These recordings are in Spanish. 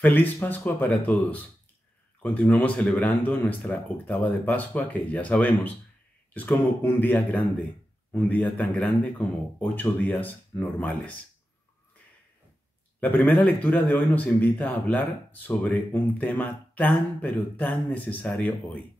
Feliz Pascua para todos. Continuamos celebrando nuestra octava de Pascua que ya sabemos es como un día grande, un día tan grande como ocho días normales. La primera lectura de hoy nos invita a hablar sobre un tema tan pero tan necesario hoy.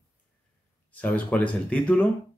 ¿Sabes cuál es el título?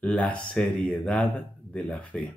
La seriedad de la fe.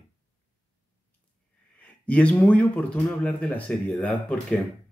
Y es muy oportuno hablar de la seriedad porque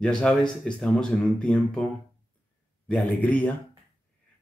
ya sabes, estamos en un tiempo de alegría,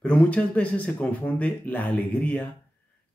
pero muchas veces se confunde la alegría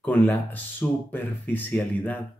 con la superficialidad.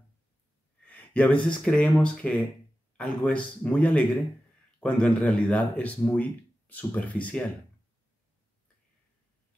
Y a veces creemos que algo es muy alegre cuando en realidad es muy superficial.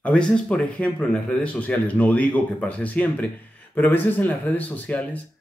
A veces, por ejemplo, en las redes sociales, no digo que pase siempre, pero a veces en las redes sociales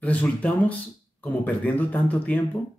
resultamos como perdiendo tanto tiempo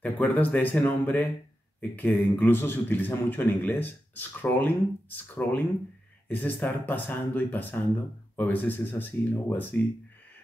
¿Te acuerdas de ese nombre eh, que incluso se utiliza mucho en inglés? Scrolling, scrolling, es estar pasando y pasando, o a veces es así, ¿no? O así,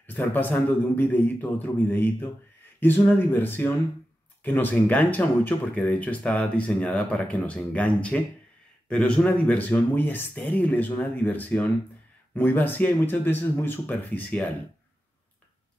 estar pasando de un videíto a otro videíto. Y es una diversión que nos engancha mucho, porque de hecho está diseñada para que nos enganche, pero es una diversión muy estéril, es una diversión muy vacía y muchas veces muy superficial.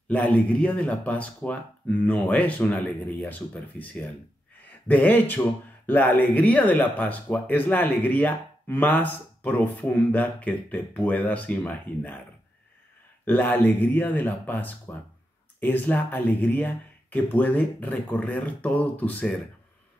La alegría de la Pascua no es una alegría superficial. De hecho, la alegría de la Pascua es la alegría más profunda que te puedas imaginar. La alegría de la Pascua es la alegría que puede recorrer todo tu ser,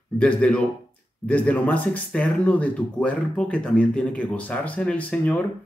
desde lo, desde lo más externo de tu cuerpo, que también tiene que gozarse en el Señor,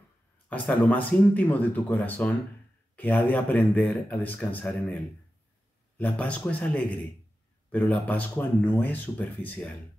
hasta lo más íntimo de tu corazón, que ha de aprender a descansar en Él. La Pascua es alegre, pero la Pascua no es superficial.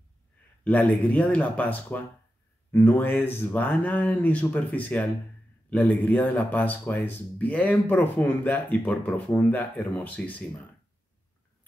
La alegría de la Pascua no es vana ni superficial. La alegría de la Pascua es bien profunda y por profunda hermosísima.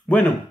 Bueno,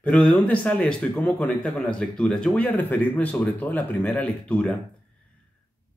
pero ¿de dónde sale esto y cómo conecta con las lecturas? Yo voy a referirme sobre todo a la primera lectura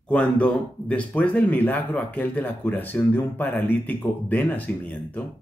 cuando después del milagro aquel de la curación de un paralítico de nacimiento,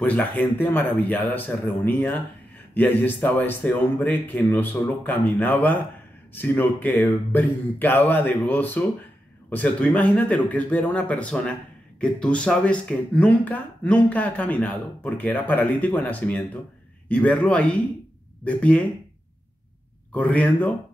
pues la gente maravillada se reunía y allí estaba este hombre que no solo caminaba, sino que brincaba de gozo. O sea, tú imagínate lo que es ver a una persona que tú sabes que nunca, nunca ha caminado, porque era paralítico de nacimiento, y verlo ahí de pie, corriendo,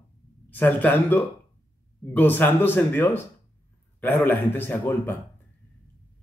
saltando, gozándose en Dios. Claro, la gente se agolpa.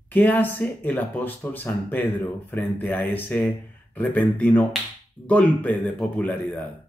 ¿Qué hace el apóstol San Pedro frente a ese repentino golpe de popularidad?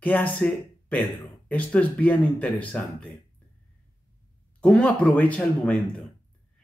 ¿Qué hace Pedro? Esto es bien interesante. ¿Cómo aprovecha el momento?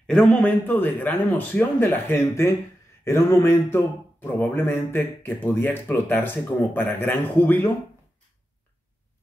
Era un momento de gran emoción de la gente, era un momento probablemente que podía explotarse como para gran júbilo,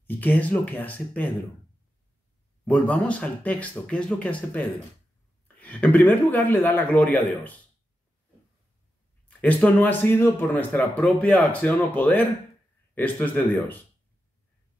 ¿Y qué es lo que hace Pedro? Volvamos al texto. ¿Qué es lo que hace Pedro? En primer lugar, le da la gloria a Dios. Esto no ha sido por nuestra propia acción o poder, esto es de Dios.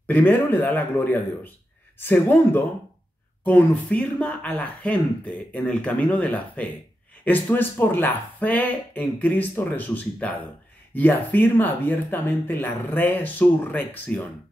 Primero, le da la gloria a Dios. Segundo, confirma a la gente en el camino de la fe. Esto es por la fe en Cristo resucitado y afirma abiertamente la resurrección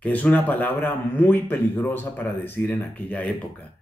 que es una palabra muy peligrosa para decir en aquella época.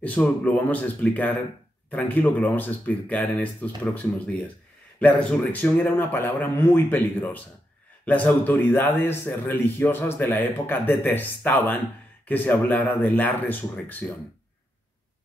Eso lo vamos a explicar, tranquilo que lo vamos a explicar en estos próximos días. La resurrección era una palabra muy peligrosa. Las autoridades religiosas de la época detestaban que se hablara de la resurrección.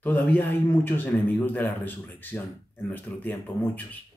Todavía hay muchos enemigos de la resurrección en nuestro tiempo, muchos.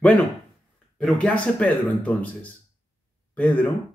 Bueno, pero ¿qué hace Pedro entonces? Pedro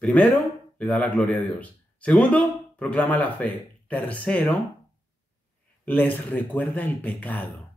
Primero, le da la gloria a Dios. Segundo, proclama la fe. Tercero, les recuerda el pecado.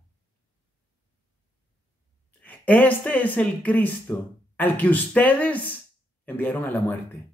Este es el Cristo al que ustedes enviaron a la muerte.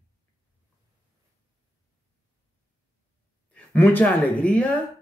Mucha alegría,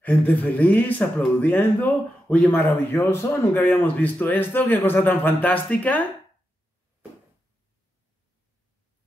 gente feliz, aplaudiendo. Oye, maravilloso, nunca habíamos visto esto, qué cosa tan fantástica.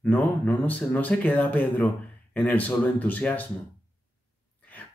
No, no, no se, no se queda Pedro en el solo entusiasmo.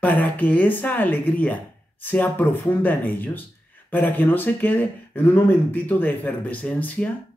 Para que esa alegría sea profunda en ellos, para que no se quede en un momentito de efervescencia,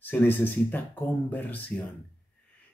se necesita conversión.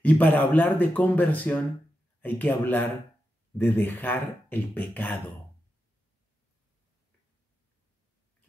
Y para hablar de conversión hay que hablar de dejar el pecado.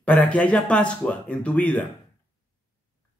Para que haya Pascua en tu vida,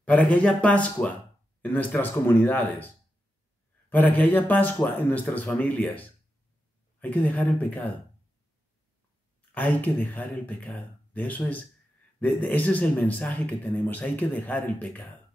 para que haya Pascua en nuestras comunidades, para que haya Pascua en nuestras familias, hay que dejar el pecado. Hay que dejar el pecado. De eso es, ese es el mensaje que tenemos. Hay que dejar el pecado.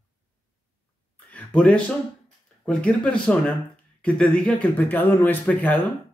Por eso, cualquier persona que te diga que el pecado no es pecado,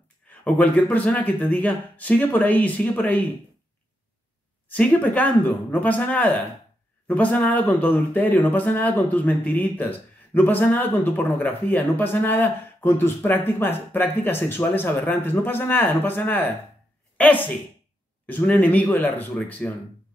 o cualquier persona que te diga, sigue por ahí, sigue por ahí, sigue pecando, no pasa nada. No pasa nada con tu adulterio, no pasa nada con tus mentiritas, no pasa nada con tu pornografía, no pasa nada con tus prácticas, prácticas sexuales aberrantes, no pasa nada, no pasa nada. Ese es un enemigo de la resurrección.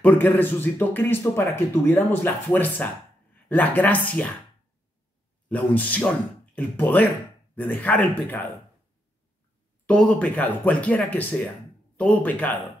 Porque resucitó Cristo para que tuviéramos la fuerza, la gracia, la unción, el poder de dejar el pecado. Todo pecado, cualquiera que sea, todo pecado,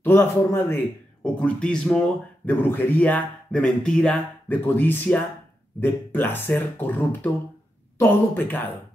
toda forma de ocultismo, de brujería, de mentira, de codicia, de placer corrupto, todo pecado.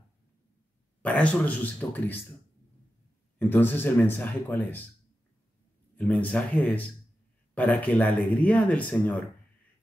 Para eso resucitó Cristo. Entonces el mensaje cuál es? El mensaje es para que la alegría del Señor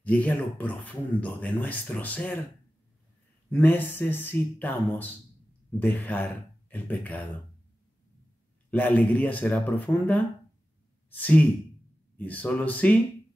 llegue a lo profundo de nuestro ser. Necesitamos dejar el pecado. ¿La alegría será profunda? Sí, y solo si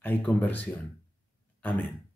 hay conversión. Amén.